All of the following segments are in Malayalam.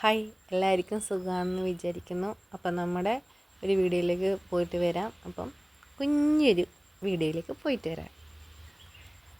ഹായ് എല്ലാവർക്കും സുഖമാണെന്ന് വിചാരിക്കുന്നു. അപ്പം നമ്മുടെ ഒരു വീഡിയോയിലേക്ക് പോയിട്ട് വരാം. അപ്പം കുഞ്ഞൊരു വീഡിയോയിലേക്ക് പോയിട്ട് വരാം.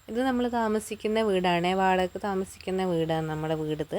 ഇത് നമ്മൾ താമസിക്കുന്ന വീടാണ്. വാടകയ്ക്ക് താമസിക്കുന്ന വീടാണ് നമ്മുടെ വീടത്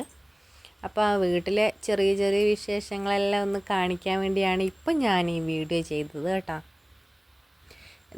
അപ്പോൾ ആ വീട്ടിലെ ചെറിയ ചെറിയ വിശേഷങ്ങളെല്ലാം ഒന്ന് കാണിക്കാൻ വേണ്ടിയാണ് ഇപ്പം ഞാൻ ഈ വീഡിയോ ചെയ്തത് കേട്ടോ.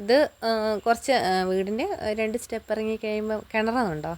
ഇത് കുറച്ച് വീടിന്റെ രണ്ട് സ്റ്റെപ്പ് ഇറങ്ങി കഴിയുമ്പോൾ കിണറാണുണ്ടോ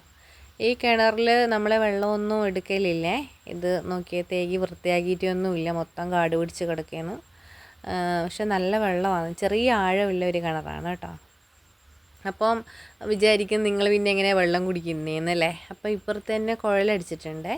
ഈ കിണറിൽ നമ്മൾ വെള്ളമൊന്നും എടുക്കലില്ലേ? ഇത് നോക്കിയാൽ തേകി വൃത്തിയാക്കിയിട്ടൊന്നുമില്ല. മൊത്തം കാട് പിടിച്ച് കിടക്കുകയാണ് പക്ഷെ നല്ല വെള്ളമാണ്. ചെറിയ ആഴമുള്ള ഒരു കിണറാണ് കേട്ടോ. അപ്പം വിചാരിക്കും നിങ്ങൾ പിന്നെ എങ്ങനെ വെള്ളം കുടിക്കുന്നേന്നല്ലേ? അപ്പം ഇപ്പുറത്ത് തന്നെ കുഴലടിച്ചിട്ടുണ്ടേ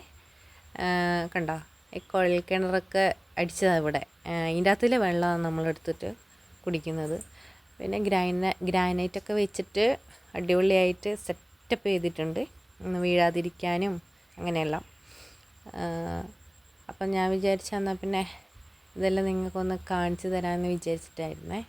കണ്ടോ? ഈ കുഴൽ കിണറൊക്കെ അടിച്ചതാണ് ഇവിടെ. ഇതിന്റെ അകത്തിലെ വെള്ളമാണ് നമ്മളെടുത്തിട്ട് കുടിക്കുന്നത്. പിന്നെ ഗ്രാന ഗ്രാനൈറ്റൊക്കെ വെച്ചിട്ട് അടിപൊളിയായിട്ട് സെറ്റപ്പ് ചെയ്തിട്ടുണ്ട്. ഒന്ന് വീഴാതിരിക്കാനും അങ്ങനെയെല്ലാം. അപ്പം ഞാൻ വിചാരിച്ച എന്നാൽ പിന്നെ ഇതെല്ലാം നിങ്ങൾക്കൊന്ന് കാണിച്ചു തരാമെന്ന് വിചാരിച്ചിട്ടായിരുന്നേ.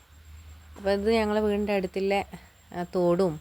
അപ്പോൾ ഇത് ഞങ്ങളെ വീടിന്റെ അടുത്തുള്ള തോടും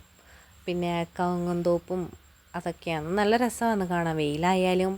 പിന്നെ കവുങ്ങും തോപ്പും അതൊക്കെയാണ്. നല്ല രസമാണ് കാണാൻ. വെയിലായാലും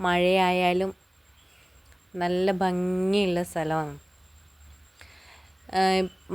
മഴയായാലും നല്ല ഭംഗിയുള്ള സ്ഥലമാണ്.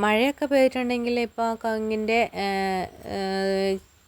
മഴയൊക്കെ പെയ്തിട്ടുണ്ടെങ്കിൽ ഇപ്പോൾ കവുങ്ങിന്റെ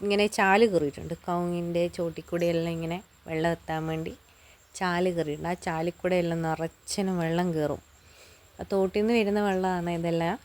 ഇങ്ങനെ ചാൽ കയറിയിട്ടുണ്ട് കവുങ്ങിന്റെ ചോട്ടിക്കൂടെയെല്ലാം ഇങ്ങനെ വെള്ളം എത്താൻ വേണ്ടി ചാൽ കയറിയിട്ടുണ്ട് ആ ചാലിക്കൂടെയെല്ലാം നിറച്ചനും വെള്ളം കയറും ആ തോട്ടിൽ നിന്ന് വരുന്ന വെള്ളമാണ് ഇതെല്ലാം.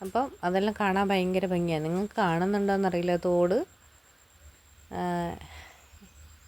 അപ്പം അതെല്ലാം കാണാൻ ഭയങ്കര ഭംഗിയാണ്. നിങ്ങൾക്ക് കാണുന്നുണ്ടോയെന്നറിയില്ല തോട്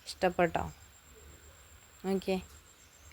ഇഷ്ടപ്പെട്ടോ? ഓക്കെ.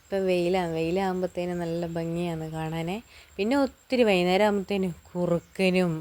ഇപ്പം വെയിലാണ് വെയിലാകുമ്പോഴത്തേന് നല്ല ഭംഗിയാണ് കാണാനേ. പിന്നെ ഒത്തിരി വൈകുന്നേരം ആകുമ്പോഴത്തേനും കുറുക്കനും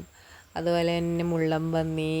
അതുപോലെ തന്നെ മുള്ളംപന്നി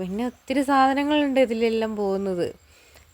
പിന്നെ ഒത്തിരി സാധനങ്ങളുണ്ട് ഇതിലെല്ലാം പോകുന്നത്.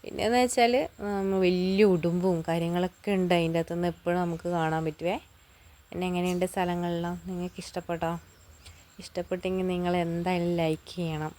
പിന്നെയെന്ന് വെച്ചാൽ വലിയ ഉടുമ്പും കാര്യങ്ങളൊക്കെ ഉണ്ട് അതിന്റെ അകത്തുനിന്ന് എപ്പോഴും നമുക്ക് കാണാൻ പറ്റുവേ. പിന്നെ എങ്ങനെയുണ്ട് സ്ഥലങ്ങളെല്ലാം? നിങ്ങൾക്ക് ഇഷ്ടപ്പെട്ടോ? ഇഷ്ടപ്പെട്ടെങ്കിൽ നിങ്ങൾ എന്തായാലും ലൈക്ക് ചെയ്യണം.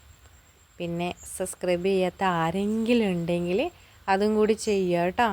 പിന്നെ സബ്സ്ക്രൈബ് ചെയ്യാത്ത ആരെങ്കിലും ഉണ്ടെങ്കിൽ അതും കൂടി ചെയ്യുക കേട്ടോ.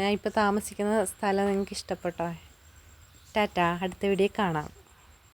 ഞാൻ ഇപ്പോൾ താമസിക്കുന്ന സ്ഥലം നിങ്ങൾക്ക് ഇഷ്ടപ്പെട്ടോ? ടാറ്റ അടുത്ത വീഡിയോ കാണാം.